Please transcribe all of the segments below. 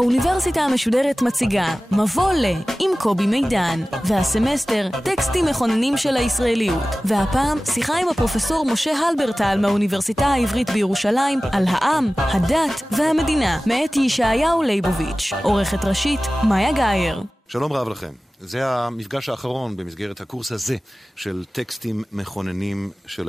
האוניברסיטה המשודרת מציגה מבוא ל עם קובי מידן והסמסטר טקסטים מכוננים של הישראליות והפעם שיחה עם הפרופסור משה הלברטל מהאוניברסיטה העברית בירושלים על העם, הדת והמדינה מאת ישעיהו ליבוביץ' עורכת ראשית מאיה גאייר שלום רב לכם. זה המפגש האחרון במסגרת הקורס הזה של טקסטים מכוננים של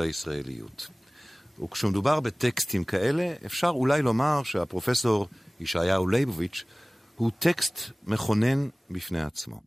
הישראליות. וכשמדובר בטקסטים כאלה, אפשר אולי לומר שהפרופסור ישעיהו ליבוביץ' הוא טקסט מכונן בפני עצמו.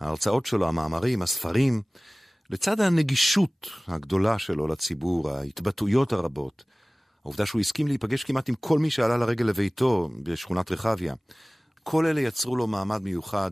ההרצאות שלו, המאמרים, הספרים, לצד הנגישות הגדולה שלו לציבור, ההתבטאויות הרבות, העובדה שהוא הסכים להיפגש כמעט עם כל מי שעלה לרגל לביתו בשכונת רחביה, כל אלה יצרו לו מעמד מיוחד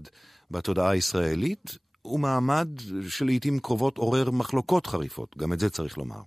בתודעה הישראלית, ומעמד שלעיתים קרובות עורר מחלוקות חריפות, גם את זה צריך לומר.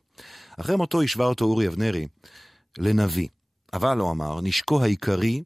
אחרי מותו השווה אותו אורי אבנרי לנביא. אבל, הוא אמר, נשקו העיקרי,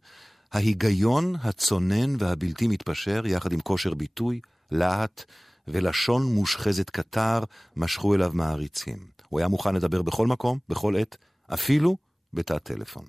ההיגיון הצונן והבלתי מתפשר, יחד עם כושר ביטוי, להט ולשון מושחזת קטר, משכו אליו מעריצים. הוא היה מוכן לדבר בכל מקום, בכל עת, אפילו בתא טלפון.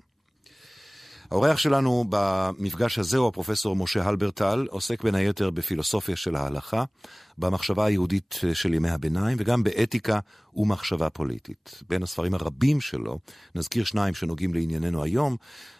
האורח שלנו במפגש הזה הוא הפרופסור משה הלברטל, עוסק בין היתר בפילוסופיה של ההלכה, במחשבה היהודית של ימי הביניים וגם באתיקה ומחשבה פוליטית. בין הספרים הרבים שלו, נזכיר שניים שנוגעים לענייננו היום,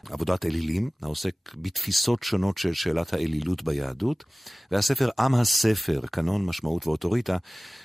עבודת אלילים, העוסק בתפיסות שונות של שאלת האלילות ביהדות, והספר עם הספר, קנון, משמעות ואוטוריטה,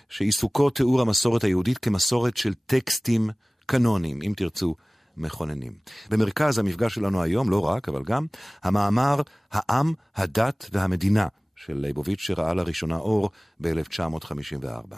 שעיסוקו תיאור המסורת היהודית כמסורת של טקסטים קנונים, אם תרצו. מכוננים. במרכז המפגש שלנו היום, לא רק, אבל גם, המאמר העם, הדת והמדינה של ליבוביץ' שראה לראשונה אור ב-1954.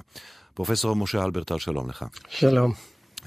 פרופסור משה אלברטל, שלום לך. שלום.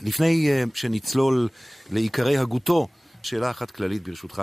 לפני uh, שנצלול לעיקרי הגותו, שאלה אחת כללית ברשותך.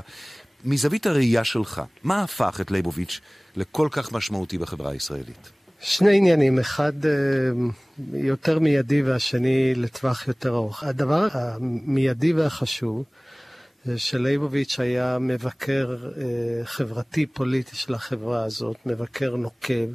מזווית הראייה שלך, מה הפך את ליבוביץ' לכל כך משמעותי בחברה הישראלית? שני עניינים, אחד אה, יותר מיידי והשני לטווח יותר ארוך. הדבר המיידי והחשוב, שלייבוביץ' היה מבקר אה, חברתי-פוליטי של החברה הזאת, מבקר נוקב,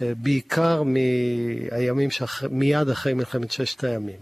בעיקר מהימים מיד אחרי מלחמת ששת הימים,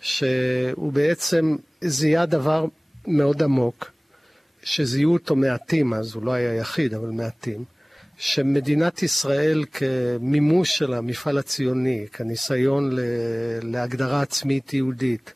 שהוא בעצם זיהה דבר מאוד עמוק, שזיהו אותו מעטים, אז הוא לא היה יחיד, אבל מעטים. שמדינת ישראל כמימוש של המפעל הציוני, כניסיון להגדרה עצמית יהודית,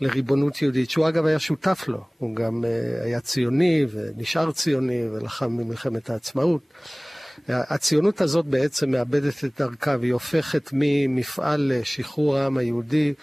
לריבונות יהודית, שהוא אגב היה שותף לו, הוא גם אה, היה ציוני ונשאר ציוני ולחם במלחמת העצמאות. הציונות הזאת בעצם מאבדת את דרכה והיא הופכת ממפעל לשחרור העם היהודי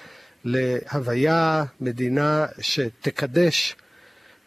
להוויה, מדינה שתקדש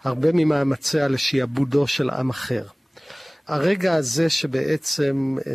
הרבה ממאמציה לשעבודו של עם אחר. הרגע הזה שבעצם אה,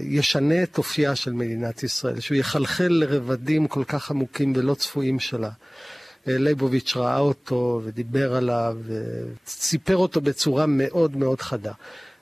ישנה את אופייה של מדינת ישראל, שהוא יחלחל לרבדים כל כך עמוקים ולא צפויים שלה. ליבוביץ' ראה אותו ודיבר עליו וסיפר אותו בצורה מאוד מאוד חדה.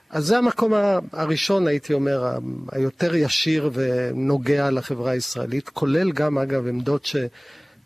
אז זה המקום הראשון, הייתי אומר, היותר ישיר ונוגע לחברה הישראלית, כולל גם, אגב, עמדות ש...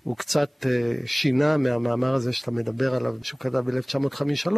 הוא קצת אה, שינה מהמאמר הזה שאתה מדבר עליו, שהוא כתב ב-1953,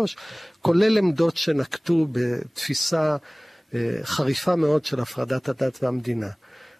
כולל עמדות שנקטו בתפיסה אה, חריפה מאוד של הפרדת הדת והמדינה.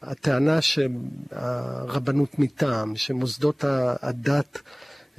הטענה שהרבנות מטעם, שמוסדות הדת,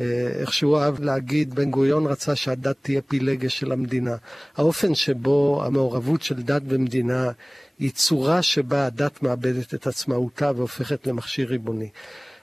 אה, איך שהוא אהב להגיד, בן גוריון רצה שהדת תהיה פילגש של המדינה. האופן שבו המעורבות של דת במדינה היא צורה שבה הדת מאבדת את עצמאותה והופכת למכשיר ריבוני.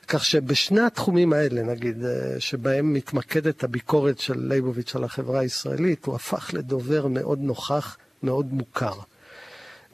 כך שבשני התחומים האלה, נגיד, אה, שבהם מתמקדת הביקורת של ליבוביץ' על החברה הישראלית, הוא הפך לדובר מאוד נוכח, מאוד מוכר.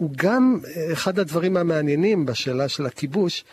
הוא גם, אה, אחד הדברים המעניינים בשאלה של הכיבוש,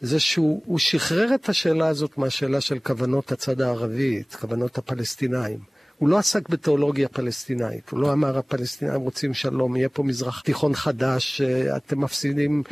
זה שהוא שחרר את השאלה הזאת מהשאלה של כוונות הצד הערבי, כוונות הפלסטינאים. הוא לא עסק בתיאולוגיה פלסטינאית, הוא לא אמר הפלסטינאים רוצים שלום, יהיה פה מזרח תיכון חדש, אתם מפסידים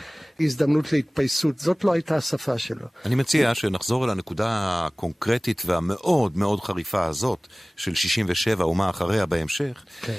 הזדמנות להתפייסות, זאת לא הייתה השפה שלו. אני מציע שנחזור אל הנקודה הקונקרטית והמאוד מאוד חריפה הזאת של 67 ומה אחריה בהמשך. כן.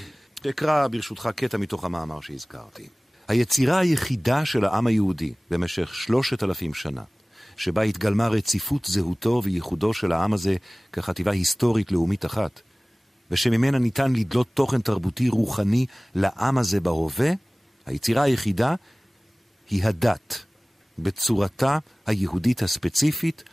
אקרא ברשותך קטע מתוך המאמר שהזכרתי. היצירה היחידה של העם היהודי במשך שלושת אלפים שנה, שבה התגלמה רציפות זהותו וייחודו של העם הזה כחטיבה היסטורית לאומית אחת, ושממנה ניתן לדלות תוכן תרבותי רוחני לעם הזה בהווה, היצירה היחידה היא הדת, בצורתה היהודית הספציפית,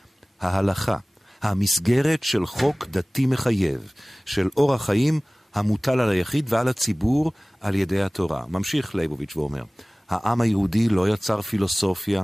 ההלכה, המסגרת של חוק דתי מחייב, של אורח חיים המוטל על היחיד ועל הציבור על ידי התורה. ממשיך ליבוביץ' ואומר, העם היהודי לא יצר פילוסופיה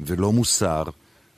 ולא מוסר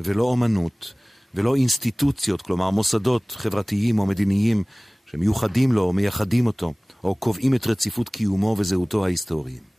ולא אומנות ולא אינסטיטוציות, כלומר מוסדות חברתיים או מדיניים שמיוחדים לו או מייחדים אותו, או קובעים את רציפות קיומו וזהותו ההיסטוריים.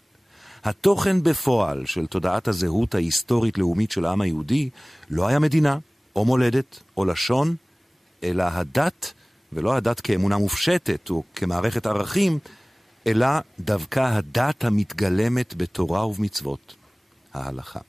התוכן בפועל של תודעת הזהות ההיסטורית-לאומית של העם היהודי לא היה מדינה, או מולדת, או לשון, אלא הדת, ולא הדת כאמונה מופשטת או כמערכת ערכים, אלא דווקא הדת המתגלמת בתורה ובמצוות, ההלכה.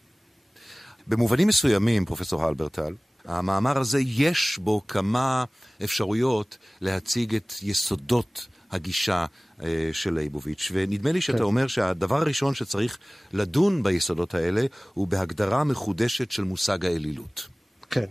במובנים מסוימים, פרופסור הלברטל, המאמר הזה יש בו כמה אפשרויות להציג את יסודות הגישה אה, של ליבוביץ', ונדמה לי שאתה כן. אומר שהדבר הראשון שצריך לדון ביסודות האלה הוא בהגדרה מחודשת של מושג האלילות. כן,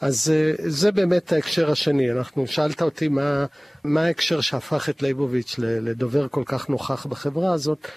אז אה, זה באמת ההקשר השני. אנחנו, שאלת אותי מה, מה ההקשר שהפך את ליבוביץ' לדובר כל כך נוכח בחברה הזאת.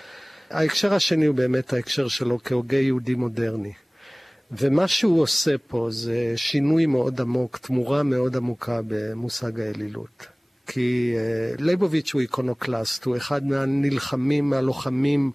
ההקשר השני הוא באמת ההקשר שלו כהוגה יהודי מודרני. ומה שהוא עושה פה זה שינוי מאוד עמוק, תמורה מאוד עמוקה במושג האלילות. כי uh, ליבוביץ' הוא איקונוקלסט, הוא אחד מהנלחמים, מהלוחמים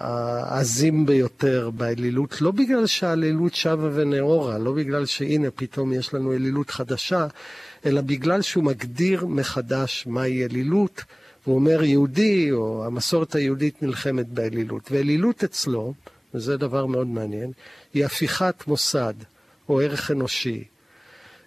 העזים ביותר באלילות, לא בגלל שהאלילות שבה ונאורה, לא בגלל שהנה פתאום יש לנו אלילות חדשה, אלא בגלל שהוא מגדיר מחדש מהי אלילות, הוא אומר יהודי, או המסורת היהודית נלחמת באלילות. ואלילות אצלו, וזה דבר מאוד מעניין, היא הפיכת מוסד או ערך אנושי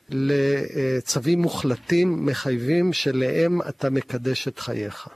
לצווים מוחלטים מחייבים שלהם אתה מקדש את חייך.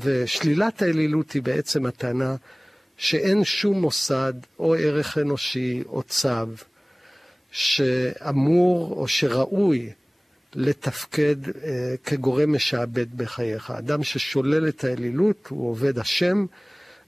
ושלילת האלילות היא בעצם הטענה שאין שום מוסד או ערך אנושי או צו שאמור או שראוי לתפקד אה, כגורם משעבד בחייך. אדם ששולל את האלילות הוא עובד השם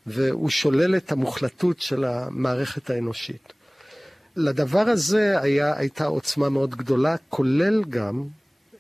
והוא שולל את המוחלטות של המערכת האנושית. לדבר הזה היה, הייתה עוצמה מאוד גדולה, כולל גם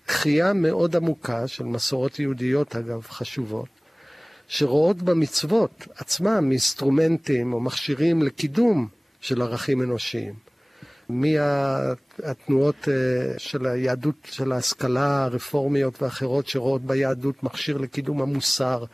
דחייה מאוד עמוקה של מסורות יהודיות, אגב, חשובות, שרואות במצוות עצמם אינסטרומנטים או מכשירים לקידום של ערכים אנושיים. מהתנועות אה, של היהדות, של ההשכלה הרפורמיות ואחרות שרואות ביהדות מכשיר לקידום המוסר.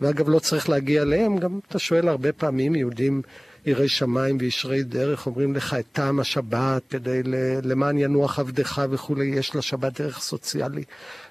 ואגב, לא צריך להגיע אליהם, גם אתה שואל הרבה פעמים, יהודים יראי שמיים וישרי דרך, אומרים לך את טעם השבת כדי למען ינוח עבדך וכולי, יש לשבת ערך סוציאלי.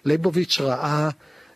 ליבוביץ' ראה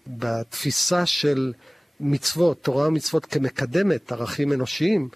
בתפיסה של מצוות, תורה ומצוות כמקדמת ערכים אנושיים,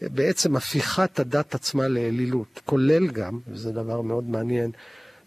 בעצם הפיכת הדת עצמה לאלילות, כולל גם, וזה דבר מאוד מעניין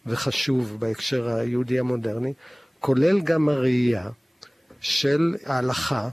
וחשוב בהקשר היהודי המודרני, כולל גם הראייה של ההלכה,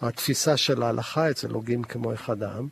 התפיסה של ההלכה אצל הוגים כמו אחד העם,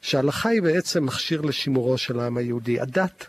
שההלכה היא בעצם מכשיר לשימורו של העם היהודי. הדת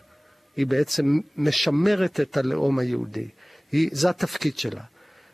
היא בעצם משמרת את הלאום היהודי. היא, זה התפקיד שלה.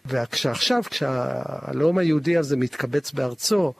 ועכשיו, כשהלאום היהודי הזה מתקבץ בארצו,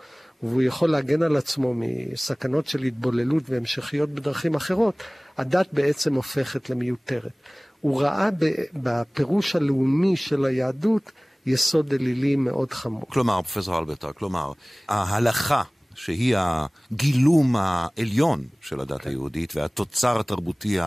והוא יכול להגן על עצמו מסכנות של התבוללות והמשכיות בדרכים אחרות, הדת בעצם הופכת למיותרת. הוא ראה בפירוש הלאומי של היהדות יסוד אלילי מאוד חמור. כלומר, פרופסור אלברטר, כלומר, ההלכה שהיא הגילום העליון של הדת כן. היהודית והתוצר התרבותי.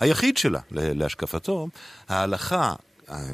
היחיד שלה להשקפתו, ההלכה,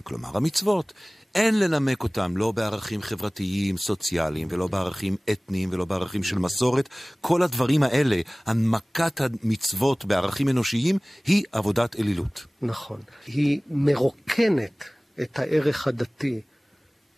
כלומר המצוות, אין לנמק אותם לא בערכים חברתיים, סוציאליים, ולא בערכים אתניים, ולא בערכים של מסורת. כל הדברים האלה, הנמקת המצוות בערכים אנושיים, היא עבודת אלילות. נכון. היא מרוקנת את הערך הדתי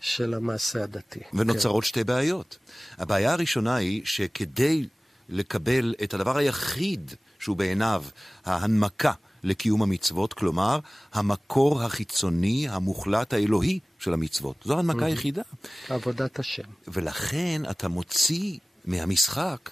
של המעשה הדתי. ונוצרות כן. שתי בעיות. הבעיה הראשונה היא שכדי לקבל את הדבר היחיד שהוא בעיניו ההנמקה לקיום המצוות, כלומר, המקור החיצוני, המוחלט, האלוהי של המצוות. זו ההנמקה היחידה. עבודת השם. ולכן אתה מוציא מהמשחק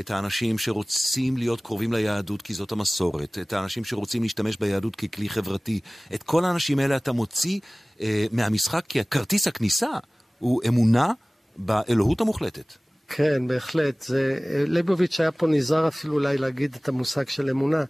את האנשים שרוצים להיות קרובים ליהדות כי זאת המסורת, את האנשים שרוצים להשתמש ביהדות ככלי חברתי. את כל האנשים האלה אתה מוציא אה, מהמשחק כי הכרטיס הכניסה הוא אמונה באלוהות המוחלטת. כן, בהחלט. זה, ליבוביץ' היה פה נזהר אפילו אולי להגיד את המושג של אמונה.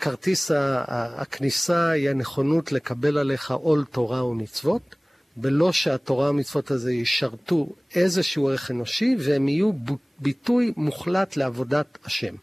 כרטיס הכניסה היא הנכונות לקבל עליך עול תורה ומצוות, בלא שהתורה ומצוות הזה ישרתו איזשהו ערך אנושי, והם יהיו ביטוי מוחלט לעבודת השם.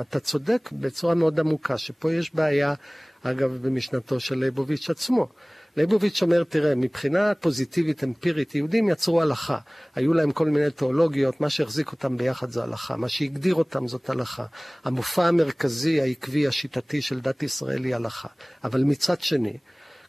אתה צודק בצורה מאוד עמוקה, שפה יש בעיה, אגב, במשנתו של ליבוביץ' עצמו. ליבוביץ' אומר, תראה, מבחינה פוזיטיבית אמפירית, יהודים יצרו הלכה. היו להם כל מיני תיאולוגיות, מה שהחזיק אותם ביחד זה הלכה. מה שהגדיר אותם זאת הלכה. המופע המרכזי, העקבי, השיטתי של דת ישראל היא הלכה. אבל מצד שני,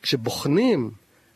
כשבוחנים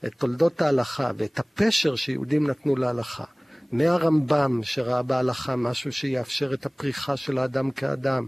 את תולדות ההלכה ואת הפשר שיהודים נתנו להלכה, מהרמב"ם, שראה בהלכה משהו שיאפשר את הפריחה של האדם כאדם,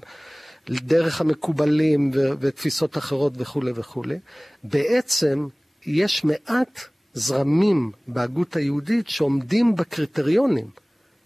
דרך המקובלים ו- ותפיסות אחרות וכולי וכולי, בעצם יש מעט זרמים בהגות היהודית שעומדים בקריטריונים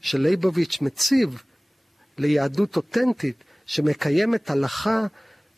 שלייבוביץ' מציב ליהדות אותנטית שמקיימת הלכה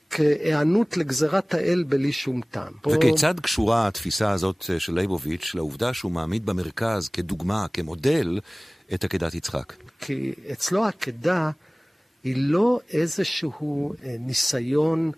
כהיענות לגזירת האל בלי שום טעם. וכיצד קשורה התפיסה הזאת של לייבוביץ' לעובדה שהוא מעמיד במרכז כדוגמה, כמודל, את עקדת יצחק? כי אצלו עקדה היא לא איזשהו אה, ניסיון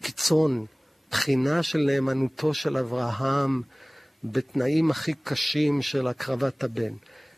קיצון בחינה של נאמנותו של אברהם בתנאים הכי קשים של הקרבת הבן.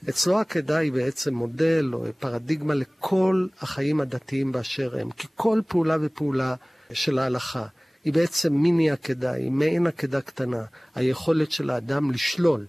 אצלו העקדה היא בעצם מודל או פרדיגמה לכל החיים הדתיים באשר הם, כי כל פעולה ופעולה של ההלכה היא בעצם מיני עקדה, היא מעין עקדה קטנה, היכולת של האדם לשלול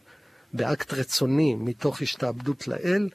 באקט רצוני מתוך השתעבדות לאל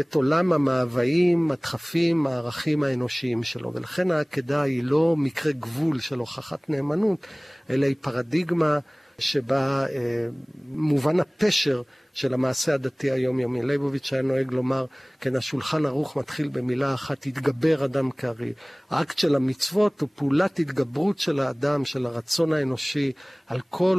את עולם המאוויים, הדחפים, הערכים האנושיים שלו. ולכן העקדה היא לא מקרה גבול של הוכחת נאמנות, אלא היא פרדיגמה שבה אה, מובן הפשר של המעשה הדתי היומיומי. ליבוביץ' היה נוהג לומר, כן, השולחן ערוך מתחיל במילה אחת, התגבר אדם כארי. האקט של המצוות הוא פעולת התגברות של האדם, של הרצון האנושי, על כל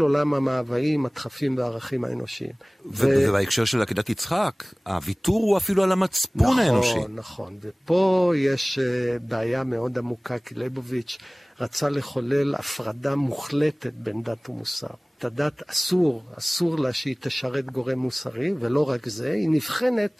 עולם המאוויים, הדחפים והערכים האנושיים. ו... ובהקשר של עקדת יצחק, הוויתור הוא אפילו על המצפון נכון, האנושי. נכון, נכון. ופה יש uh, בעיה מאוד עמוקה, כי ליבוביץ' רצה לחולל הפרדה מוחלטת בין דת ומוסר. את הדת אסור, אסור לה שהיא תשרת גורם מוסרי, ולא רק זה, היא נבחנת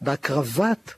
בהקרבת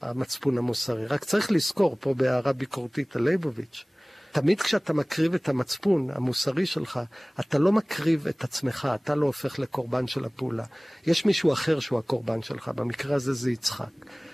המצפון המוסרי. רק צריך לזכור, פה בהערה ביקורתית על ליבוביץ', תמיד כשאתה מקריב את המצפון המוסרי שלך, אתה לא מקריב את עצמך, אתה לא הופך לקורבן של הפעולה. יש מישהו אחר שהוא הקורבן שלך, במקרה הזה זה יצחק.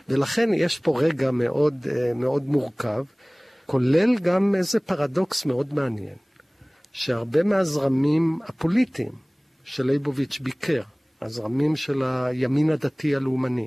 ולכן יש פה רגע מאוד, אה, מאוד מורכב, כולל גם איזה פרדוקס מאוד מעניין. שהרבה מהזרמים הפוליטיים שלייבוביץ' ביקר, הזרמים של הימין הדתי הלאומני,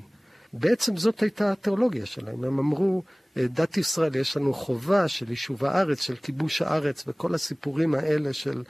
בעצם זאת הייתה התיאולוגיה שלהם. הם אמרו, אה, דת ישראל, יש לנו חובה של יישוב הארץ, של כיבוש הארץ, וכל הסיפורים האלה של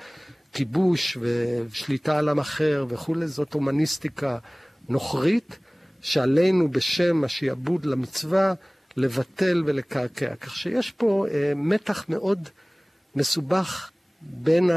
כיבוש ושליטה על עם אחר וכולי, זאת הומניסטיקה נוכרית, שעלינו בשם השיעבוד למצווה לבטל ולקעקע. כך שיש פה אה, מתח מאוד מסובך בין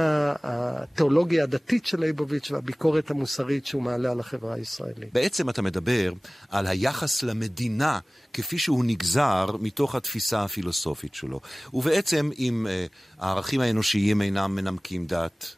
התיאולוגיה הדתית של ליבוביץ' והביקורת המוסרית שהוא מעלה על החברה הישראלית. בעצם אתה מדבר על היחס למדינה כפי שהוא נגזר מתוך התפיסה הפילוסופית שלו. ובעצם אם uh, הערכים האנושיים אינם מנמקים דת,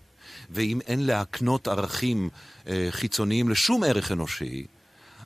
ואם אין להקנות ערכים uh, חיצוניים לשום ערך אנושי,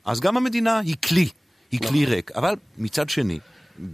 אז גם המדינה היא כלי, היא כלי נכון. ריק. אבל מצד שני,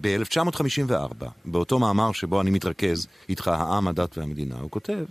ב-1954, באותו מאמר שבו אני מתרכז איתך, העם, הדת והמדינה, הוא כותב,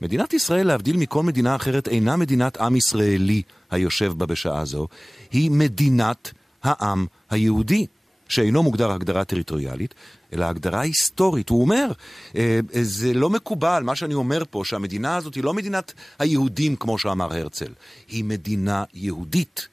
מדינת ישראל, להבדיל מכל מדינה אחרת, אינה מדינת עם ישראלי היושב בה בשעה זו, היא מדינת העם היהודי. שאינו מוגדר הגדרה טריטוריאלית, אלא הגדרה היסטורית. הוא אומר, אה, זה לא מקובל, מה שאני אומר פה, שהמדינה הזאת היא לא מדינת היהודים, כמו שאמר הרצל, היא מדינה יהודית.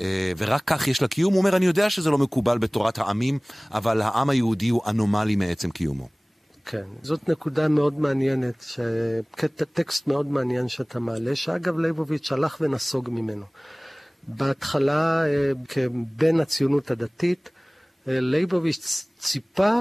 אה, ורק כך יש לה קיום. הוא אומר, אני יודע שזה לא מקובל בתורת העמים, אבל העם היהודי הוא אנומלי מעצם קיומו. כן, זאת נקודה מאוד מעניינת, ש... טקסט מאוד מעניין שאתה מעלה, שאגב ליבוביץ' הלך ונסוג ממנו. בהתחלה, אה, כבן הציונות הדתית, אה, ליבוביץ' ציפה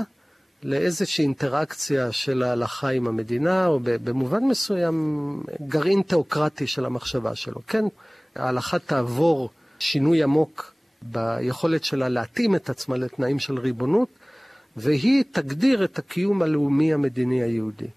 לאיזושהי אינטראקציה של ההלכה עם המדינה, או במובן מסוים גרעין תיאוקרטי של המחשבה שלו. כן, ההלכה תעבור שינוי עמוק ביכולת שלה להתאים את עצמה לתנאים של ריבונות, והיא תגדיר את הקיום הלאומי המדיני היהודי.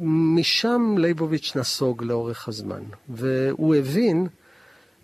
משם ליבוביץ' נסוג לאורך הזמן, והוא הבין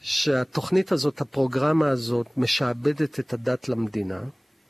שהתוכנית הזאת, הפרוגרמה הזאת, משעבדת את הדת למדינה,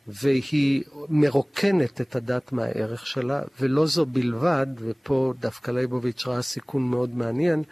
והיא מרוקנת את הדת מהערך שלה, ולא זו בלבד, ופה דווקא ליבוביץ' ראה סיכון מאוד מעניין,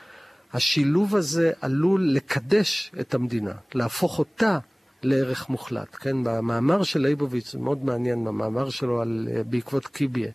השילוב הזה עלול לקדש את המדינה, להפוך אותה לערך מוחלט. כן, במאמר של ליבוביץ', זה מאוד מעניין, במאמר שלו על, אה, בעקבות קיביה.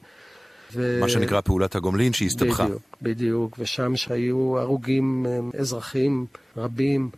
ו... מה שנקרא פעולת הגומלין שהסתבכה. בדיוק, בדיוק, ושם שהיו הרוגים אה, אזרחיים רבים.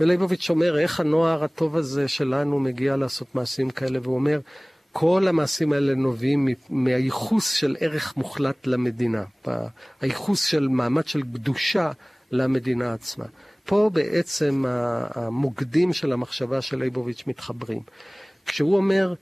וליבוביץ' אומר, איך הנוער הטוב הזה שלנו מגיע לעשות מעשים כאלה, והוא אומר, כל המעשים האלה נובעים מהייחוס של ערך מוחלט למדינה, הייחוס של מעמד של קדושה למדינה עצמה. פה בעצם המוקדים של המחשבה של ליבוביץ' מתחברים. כשהוא אומר,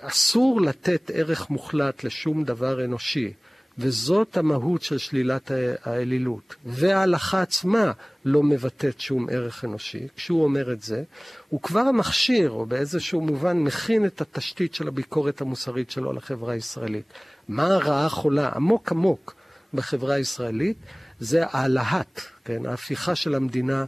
אסור לתת ערך מוחלט לשום דבר אנושי, וזאת המהות של שלילת האלילות. וההלכה עצמה לא מבטאת שום ערך אנושי. כשהוא אומר את זה, הוא כבר מכשיר, או באיזשהו מובן מכין את התשתית של הביקורת המוסרית שלו לחברה הישראלית. מה הרעה חולה עמוק עמוק בחברה הישראלית? זה ההלהט, כן? ההפיכה של המדינה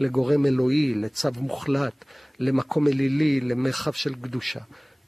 לגורם אלוהי, לצו מוחלט, למקום אלילי, למרחב של קדושה.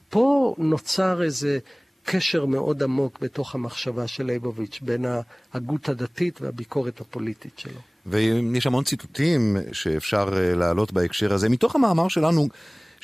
פה נוצר איזה קשר מאוד עמוק בתוך המחשבה של ליבוביץ' בין ההגות הדתית והביקורת הפוליטית שלו. ויש המון ציטוטים שאפשר אה, להעלות בהקשר הזה. מתוך המאמר שלנו,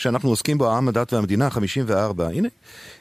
שאנחנו עוסקים בו, העם, הדת והמדינה, 54. הנה,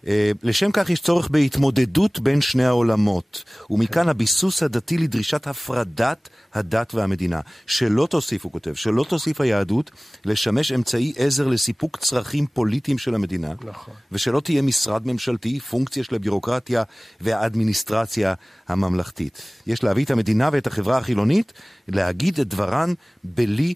אה, לשם כך יש צורך בהתמודדות בין שני העולמות, ומכאן הביסוס הדתי לדרישת הפרדת הדת והמדינה. שלא תוסיף, הוא כותב, שלא תוסיף היהדות לשמש אמצעי עזר לסיפוק צרכים פוליטיים של המדינה, נכון. ושלא תהיה משרד ממשלתי, פונקציה של הבירוקרטיה והאדמיניסטרציה הממלכתית. יש להביא את המדינה ואת החברה החילונית להגיד את דברן בלי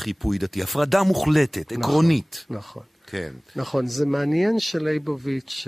חיפוי דתי. הפרדה מוחלטת, נכון, עקרונית. נכון. כן. נכון, זה מעניין שלייבוביץ'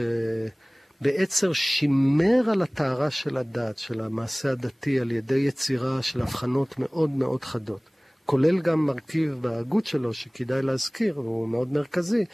בעצם שימר על הטהרה של הדת, של המעשה הדתי, על ידי יצירה של הבחנות מאוד מאוד חדות. כולל גם מרכיב בהגות שלו שכדאי להזכיר, והוא מאוד מרכזי,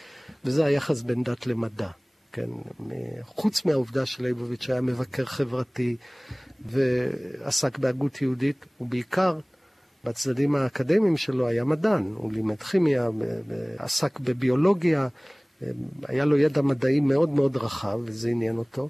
וזה היחס בין דת למדע. כן, חוץ מהעובדה שלייבוביץ' היה מבקר חברתי ועסק בהגות יהודית, הוא בעיקר בצדדים האקדמיים שלו היה מדען, הוא לימד כימיה, עסק בביולוגיה, היה לו ידע מדעי מאוד מאוד רחב, וזה עניין אותו.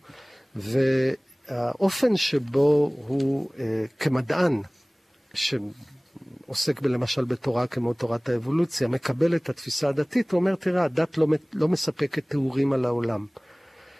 והאופן שבו הוא אה, כמדען, שעוסק למשל בתורה כמו תורת האבולוציה, מקבל את התפיסה הדתית, הוא אומר, תראה, הדת לא, לא מספקת תיאורים על העולם.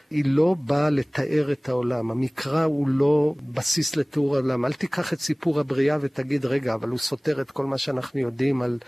היא לא באה לתאר את העולם. המקרא הוא לא בסיס לתיאור העולם. אל תיקח את סיפור הבריאה ותגיד, רגע, אבל הוא סותר את כל מה שאנחנו יודעים על,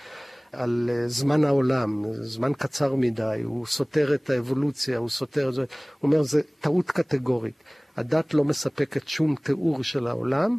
על אה, זמן העולם, זמן קצר מדי, הוא סותר את האבולוציה, הוא סותר את זה. הוא אומר, זה טעות קטגורית. הדת לא מספקת שום תיאור של העולם,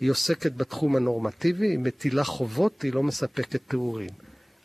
היא עוסקת בתחום הנורמטיבי, היא מטילה חובות, היא לא מספקת תיאורים.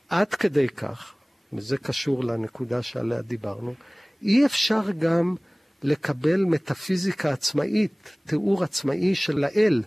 עד כדי כך, וזה קשור לנקודה שעליה דיברנו, אי אפשר גם לקבל מטאפיזיקה עצמאית, תיאור עצמאי של האל,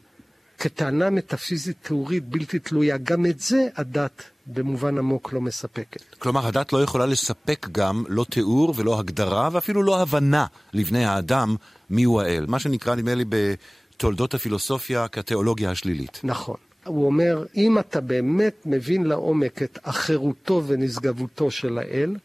כטענה מטאפיזית תיאורית בלתי תלויה. גם את זה הדת במובן עמוק לא מספקת. כלומר, הדת לא יכולה לספק גם לא תיאור ולא הגדרה ואפילו לא הבנה לבני האדם מיהו האל. מה שנקרא, נדמה לי, בתולדות הפילוסופיה כתיאולוגיה השלילית. נכון. הוא אומר, אם אתה באמת מבין לעומק את אחרותו ונשגבותו של האל,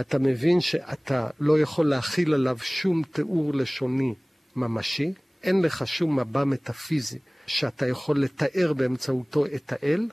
אתה מבין שאתה לא יכול להכיל עליו שום תיאור לשוני ממשי, אין לך שום מבע מטאפיזי שאתה יכול לתאר באמצעותו את האל,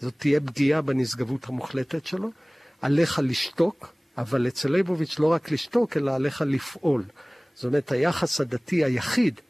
זאת תהיה פגיעה בנשגבות המוחלטת שלו. עליך לשתוק, אבל אצל ליבוביץ' לא רק לשתוק, אלא עליך לפעול. זאת אומרת, היחס הדתי היחיד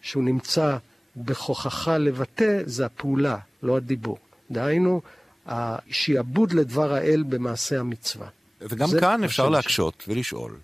שהוא נמצא בכוחך לבטא, זה הפעולה, לא הדיבור. דהיינו, השעבוד לדבר האל במעשה המצווה. וגם כאן אפשר להקשות ולשאול,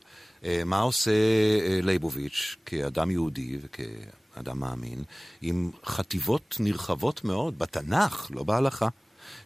אה, מה עושה אה, לייבוביץ' כאדם יהודי וכאדם מאמין עם חטיבות נרחבות מאוד בתנ"ך, לא בהלכה,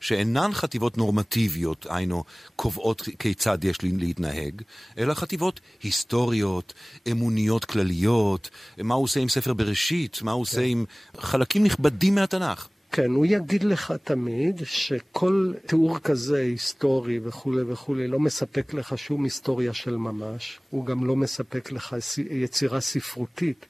שאינן חטיבות נורמטיביות, היינו, קובעות כיצד יש לי להתנהג, אלא חטיבות היסטוריות, אמוניות כלליות, מה הוא עושה עם ספר בראשית, מה הוא עושה כן. עם חלקים נכבדים מהתנ"ך. כן, הוא יגיד לך תמיד שכל תיאור כזה, היסטורי וכולי וכולי, לא מספק לך שום היסטוריה של ממש, הוא גם לא מספק לך יצירה ספרותית,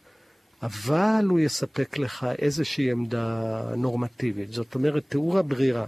אבל הוא יספק לך איזושהי עמדה נורמטיבית. זאת אומרת, תיאור הברירה,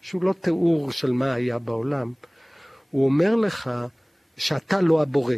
שהוא לא תיאור של מה היה בעולם, הוא אומר לך שאתה לא הבורא.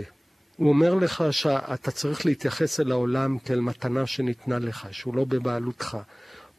הוא אומר לך שאתה צריך להתייחס אל העולם כאל מתנה שניתנה לך, שהוא לא בבעלותך.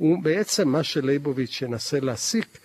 הוא בעצם מה שלייבוביץ' ינסה להסיק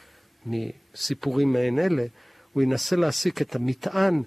מסיפורים מעין אלה, הוא ינסה להסיק את המטען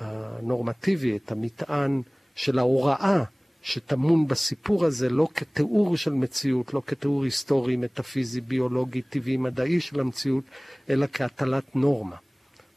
הנורמטיבי, את המטען של ההוראה שטמון בסיפור הזה, לא כתיאור של מציאות, לא כתיאור היסטורי, מטאפיזי, ביולוגי, טבעי, מדעי של המציאות, אלא כהטלת נורמה.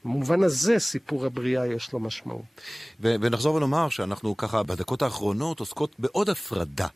במובן הזה סיפור הבריאה יש לו משמעות. ונחזור ונאמר שאנחנו ככה בדקות האחרונות עוסקות בעוד הפרדה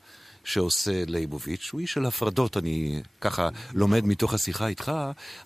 שעושה לייבוביץ', הוא איש של הפרדות, אני ככה לומד מתוך השיחה איתך,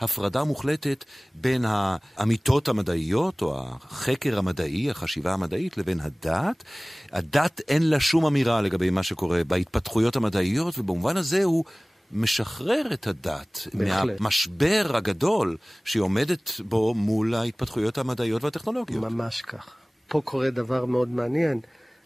הפרדה מוחלטת בין האמיתות המדעיות, או החקר המדעי, החשיבה המדעית, לבין הדת. הדת אין לה שום אמירה לגבי מה שקורה בהתפתחויות המדעיות, ובמובן הזה הוא... משחרר את הדת בהחלט. מהמשבר הגדול שהיא עומדת בו מול ההתפתחויות המדעיות והטכנולוגיות. ממש כך. פה קורה דבר מאוד מעניין.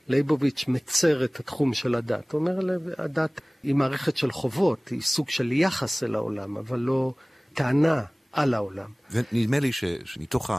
לייבוביץ' מצר את התחום של הדת. הוא אומר, הדת היא מערכת של חובות, היא סוג של יחס אל העולם, אבל לא טענה על העולם. ונדמה לי שמתוך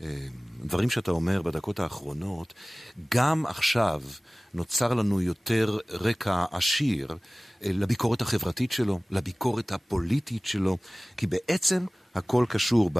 הדברים שאתה אומר בדקות האחרונות, גם עכשיו נוצר לנו יותר רקע עשיר אה, לביקורת החברתית שלו, לביקורת הפוליטית שלו, כי בעצם הכל קשור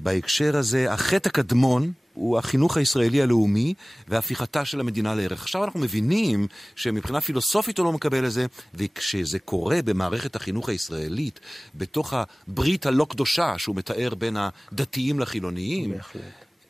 בהקשר הזה. החטא הקדמון, הוא החינוך הישראלי הלאומי והפיכתה של המדינה לערך. עכשיו אנחנו מבינים שמבחינה פילוסופית הוא לא מקבל את זה, וכשזה קורה במערכת החינוך הישראלית, בתוך הברית הלא קדושה שהוא מתאר בין הדתיים לחילוניים, בהחלט.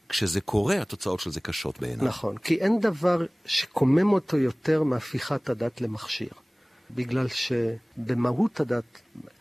כשזה קורה, התוצאות של זה קשות בעיניי. נכון, כי אין דבר שקומם אותו יותר מהפיכת הדת למכשיר. בגלל שבמהות הדת,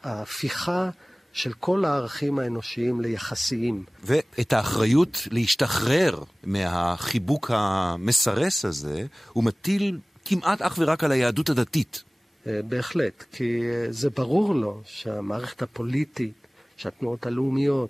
ההפיכה של כל הערכים האנושיים ליחסיים. ואת האחריות להשתחרר מהחיבוק המסרס הזה, הוא מטיל כמעט אך ורק על היהדות הדתית. אה, בהחלט, כי אה, זה ברור לו שהמערכת הפוליטית, שהתנועות הלאומיות,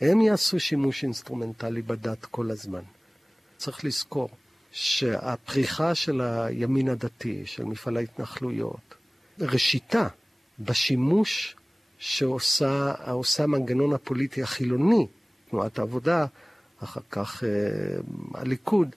הם יעשו שימוש אינסטרומנטלי בדת כל הזמן. צריך לזכור שהפריחה של הימין הדתי, של מפעל ההתנחלויות, ראשיתה בשימוש שעושה המנגנון הפוליטי החילוני, תנועת העבודה, אחר כך אה, הליכוד,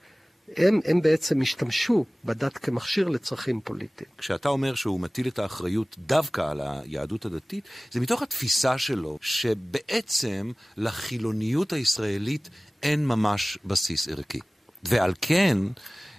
הם, הם בעצם השתמשו בדת כמכשיר לצרכים פוליטיים. כשאתה אומר שהוא מטיל את האחריות דווקא על היהדות הדתית, זה מתוך התפיסה שלו שבעצם לחילוניות הישראלית אין ממש בסיס ערכי. ועל כן,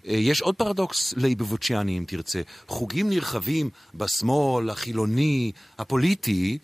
אה, יש עוד פרדוקס ליבובוציאני, אם תרצה. חוגים נרחבים בשמאל, החילוני, הפוליטי,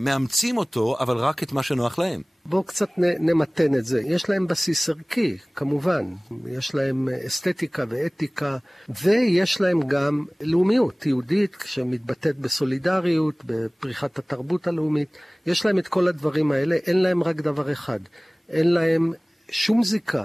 מאמצים אותו, אבל רק את מה שנוח להם. בואו קצת נמתן את זה. יש להם בסיס ערכי, כמובן. יש להם אסתטיקה ואתיקה, ויש להם גם לאומיות יהודית, שמתבטאת בסולידריות, בפריחת התרבות הלאומית. יש להם את כל הדברים האלה, אין להם רק דבר אחד. אין להם שום זיקה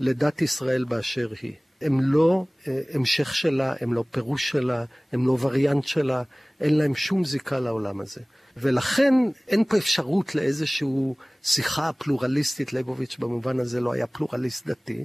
לדת ישראל באשר היא. הם לא אה, המשך שלה, הם לא פירוש שלה, הם לא וריאנט שלה, אין להם שום זיקה לעולם הזה. ולכן אין פה אפשרות לאיזושהי שיחה פלורליסטית, ליבוביץ' במובן הזה לא היה פלורליסט דתי.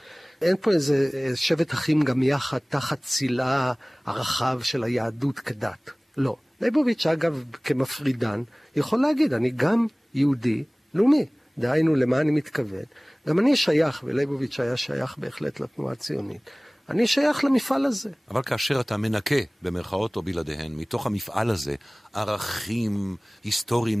אין פה איזה אה, שבט אחים גם יחד תחת צילה הרחב של היהדות כדת. לא. ליבוביץ', אגב, כמפרידן, יכול להגיד, אני גם יהודי לאומי. דהיינו, למה אני מתכוון? גם אני שייך, וליבוביץ' היה שייך בהחלט לתנועה הציונית. אני שייך למפעל הזה. אבל כאשר אתה מנקה, במרכאות או בלעדיהן, מתוך המפעל הזה, ערכים היסטוריים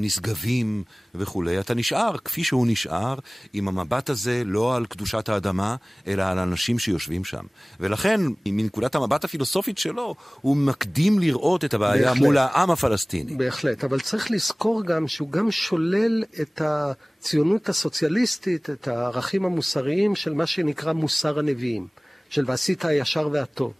נשגבים וכולי, אתה נשאר כפי שהוא נשאר, עם המבט הזה לא על קדושת האדמה, אלא על האנשים שיושבים שם. ולכן, מנקודת המבט הפילוסופית שלו, הוא מקדים לראות את הבעיה בהחלט. מול העם הפלסטיני. בהחלט, אבל צריך לזכור גם שהוא גם שולל את הציונות הסוציאליסטית, את הערכים המוסריים של מה שנקרא מוסר הנביאים. של ועשית הישר והטוב.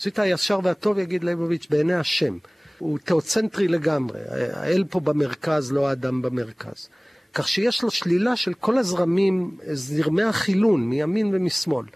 עשית הישר והטוב, יגיד ליבוביץ', בעיני השם. הוא תיאוצנטרי לגמרי. האל פה במרכז, לא האדם במרכז. כך שיש לו שלילה של כל הזרמים, זרמי החילון, מימין ומשמאל,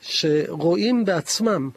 שרואים בעצמם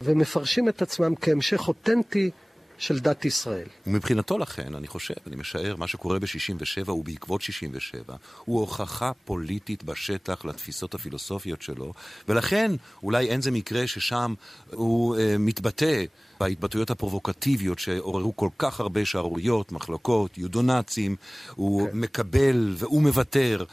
ומפרשים את עצמם כהמשך אותנטי של דת ישראל. ומבחינתו לכן, אני חושב, אני משער, מה שקורה ב-67' ובעקבות 67' הוא הוכחה פוליטית בשטח לתפיסות הפילוסופיות שלו, ולכן אולי אין זה מקרה ששם הוא אה, מתבטא בהתבטאויות הפרובוקטיביות שעוררו כל כך הרבה שערוריות, מחלוקות, יודו-נאצים, הוא כן. מקבל והוא מוותר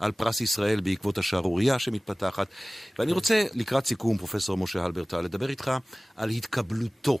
על פרס ישראל בעקבות השערורייה שמתפתחת. ואני כן. רוצה, לקראת סיכום, פרופסור משה הלברטל, לדבר איתך על התקבלותו.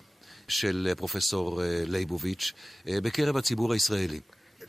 של אה, פרופסור אה, לייבוביץ' אה, בקרב הציבור הישראלי.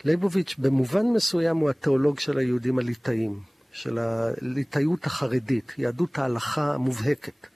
לייבוביץ' במובן מסוים הוא התיאולוג של היהודים הליטאים, של הליטאיות החרדית, יהדות ההלכה המובהקת.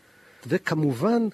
וכמובן,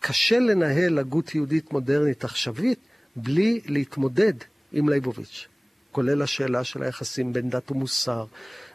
קשה לנהל הגות יהודית מודרנית עכשווית בלי להתמודד עם לייבוביץ', כולל השאלה של היחסים בין דת ומוסר,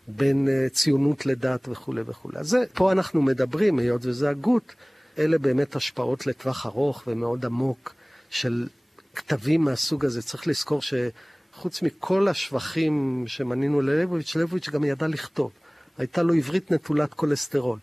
בין ציונות לדת וכולי וכולי. אז פה אנחנו מדברים, היות וזה הגות, אלה באמת השפעות לטווח ארוך ומאוד עמוק של כתבים מהסוג הזה. צריך לזכור שחוץ מכל השבחים שמנינו ללבוביץ', לבוביץ' גם ידע לכתוב. הייתה לו עברית נטולת כולסטרול.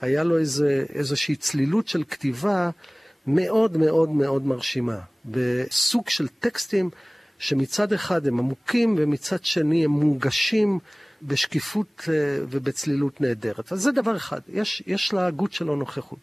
היה לו איזה, איזושהי צלילות של כתיבה מאוד מאוד מאוד מרשימה, בסוג של טקסטים שמצד אחד הם עמוקים ומצד שני הם מונגשים בשקיפות אה, ובצלילות נהדרת. אז זה דבר אחד, יש, יש להגות שלו נוכחות.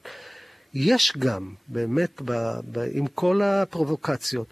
יש גם, באמת, ב, ב, עם כל הפרובוקציות,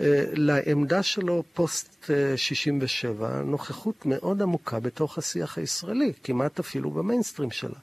אה, לעמדה שלו פוסט 67 נוכחות מאוד עמוקה בתוך השיח הישראלי, כמעט אפילו במיינסטרים שלה.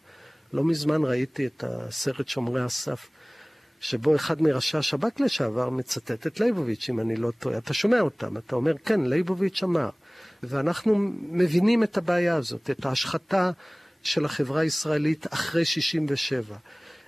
לא מזמן ראיתי את הסרט שומרי הסף, שבו אחד מראשי השב"כ לשעבר מצטט את ליבוביץ', אם אני לא טועה. אתה שומע אותם, אתה אומר, כן, ליבוביץ' אמר. ואנחנו מבינים את הבעיה הזאת, את ההשחתה של החברה הישראלית אחרי 67.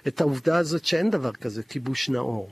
את העובדה הזאת שאין דבר כזה כיבוש נאור.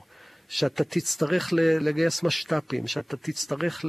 שאתה תצטרך לגייס משת"פים, שאתה תצטרך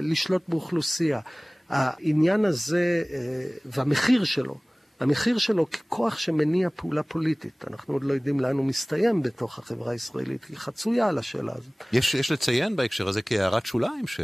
לשלוט באוכלוסייה. העניין הזה אה, והמחיר שלו, המחיר שלו ככוח שמניע פעולה פוליטית. אנחנו עוד לא יודעים לאן הוא מסתיים בתוך החברה הישראלית, היא חצויה על השאלה הזאת. יש, יש לציין בהקשר הזה כהערת שוליים, ש...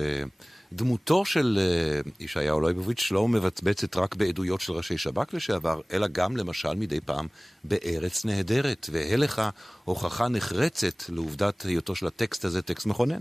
דמותו של uh, ישעיהו ליבוביץ' לא מבצבצת רק בעדויות של ראשי שב"כ לשעבר, אלא גם למשל מדי פעם בארץ נהדרת, והלך הוכחה נחרצת לעובדת היותו של הטקסט הזה טקסט מכונן.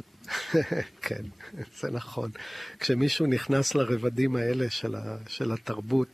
כן, זה נכון. כשמישהו נכנס לרבדים האלה של, ה, של התרבות,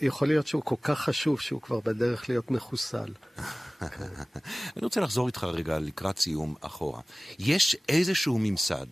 יכול להיות שהוא כל כך חשוב שהוא כבר בדרך להיות מחוסל. אני רוצה לחזור איתך רגע לקראת סיום אחורה. יש איזשהו ממסד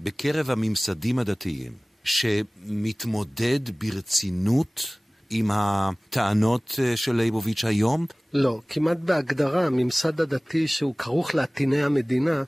בקרב הממסדים הדתיים שמתמודד ברצינות עם הטענות אה, של ליבוביץ' היום? לא, כמעט בהגדרה, הממסד הדתי שהוא כרוך לעטיני המדינה,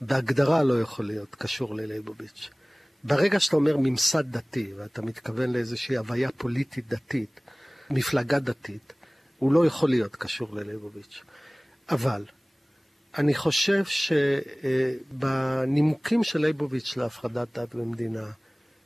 בהגדרה לא יכול להיות קשור לליבוביץ'. ברגע שאתה אומר ממסד דתי, ואתה מתכוון לאיזושהי הוויה פוליטית דתית, מפלגה דתית, הוא לא יכול להיות קשור לליבוביץ'. אבל אני חושב שבנימוקים של ליבוביץ' להפרדת דת במדינה,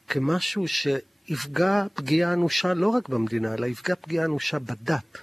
כמשהו שיפגע פגיעה אנושה לא רק במדינה, אלא יפגע פגיעה אנושה בדת.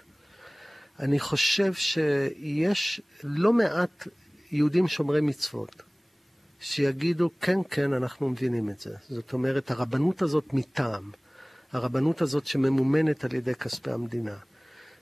אני חושב שיש לא מעט יהודים שומרי מצוות שיגידו, כן, כן, אנחנו מבינים את זה. זאת אומרת, הרבנות הזאת מטעם, הרבנות הזאת שממומנת על ידי כספי המדינה,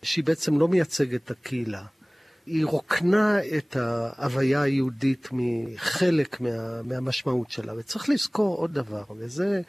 שהיא בעצם לא מייצגת את הקהילה, היא רוקנה את ההוויה היהודית מחלק מה, מהמשמעות שלה. וצריך לזכור עוד דבר, וזה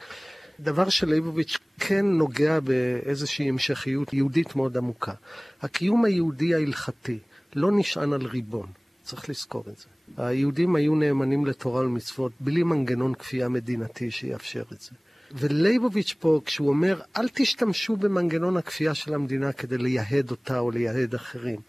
דבר שליבוביץ' כן נוגע באיזושהי המשכיות יהודית מאוד עמוקה. הקיום היהודי ההלכתי לא נשען על ריבון, צריך לזכור את זה. היהודים היו נאמנים לתורה ולמצוות בלי מנגנון כפייה מדינתי שיאפשר את זה. ולייבוביץ' פה, כשהוא אומר, אל תשתמשו במנגנון הכפייה של המדינה כדי לייהד אותה או לייהד אחרים.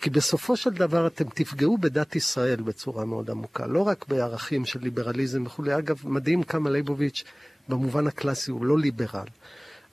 כי בסופו של דבר אתם תפגעו בדת ישראל בצורה מאוד עמוקה, לא רק בערכים של ליברליזם וכולי. אגב, מדהים כמה ליבוביץ' במובן הקלאסי הוא לא ליברל,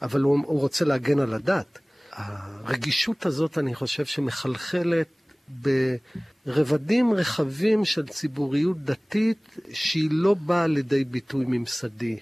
אבל הוא, הוא רוצה להגן על הדת. הרגישות הזאת, אני חושב, שמחלחלת ברבדים רחבים של ציבוריות דתית, שהיא לא באה לידי ביטוי ממסדי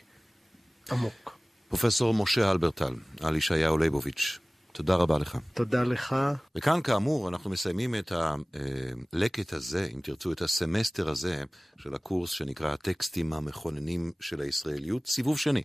עמוק. פרופסור משה אלברטל, על ישעיהו ליבוביץ', תודה רבה לך. תודה לך. וכאן, כאמור, אנחנו מסיימים את הלקט הזה, אם תרצו, את הסמסטר הזה של הקורס שנקרא הטקסטים המכוננים של הישראליות, סיבוב שני.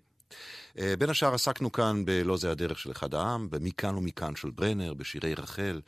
אה, בין השאר עסקנו כאן ב"לא זה הדרך של אחד העם", ב"מכאן ומכאן" של ברנר, בשירי רחל,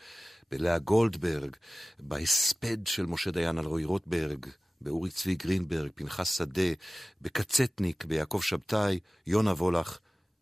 בלאה גולדברג, בהספד של משה דיין על רועי רוטברג, באורי צבי גרינברג, פנחס שדה, בקצטניק, ביעקב שבתאי, יונה וולך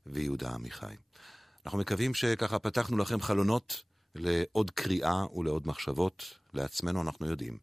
ויהודה עמיחי. אנחנו מקווים שככה פתחנו לכם חלונות לעוד קריאה ולעוד מחשבות. לעצמנו אנחנו יודעים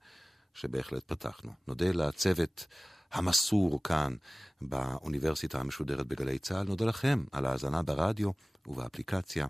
שבהחלט פתחנו. נודה לצוות המסור כאן באוניברסיטה המשודרת בגלי צה"ל. נודה לכם על ההאזנה ברדיו ובאפליקציה.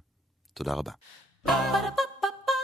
תודה רבה.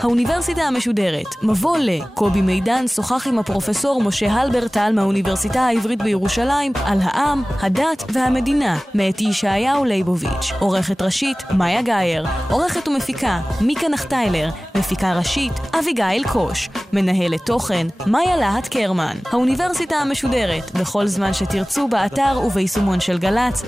האוניברסיטה המשודרת, מבוא ל... קובי מידן שוחח עם הפרופסור משה הלברטל מהאוניברסיטה העברית בירושלים על העם, הדת והמדינה, מאת ישעיהו ליבוביץ'. עורכת ראשית, מאיה גאייר. עורכת ומפיקה, מיקה נחטיילר. מפיקה ראשית, אביגיל קוש. מנהלת תוכן, מאיה להט קרמן. האוניברסיטה המשודרת, בכל זמן שתרצו באתר וביישומון של גל"צ,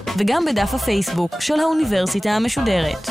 וגם בדף הפייסבוק של האוניברסיטה המשודרת.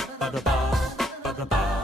The about.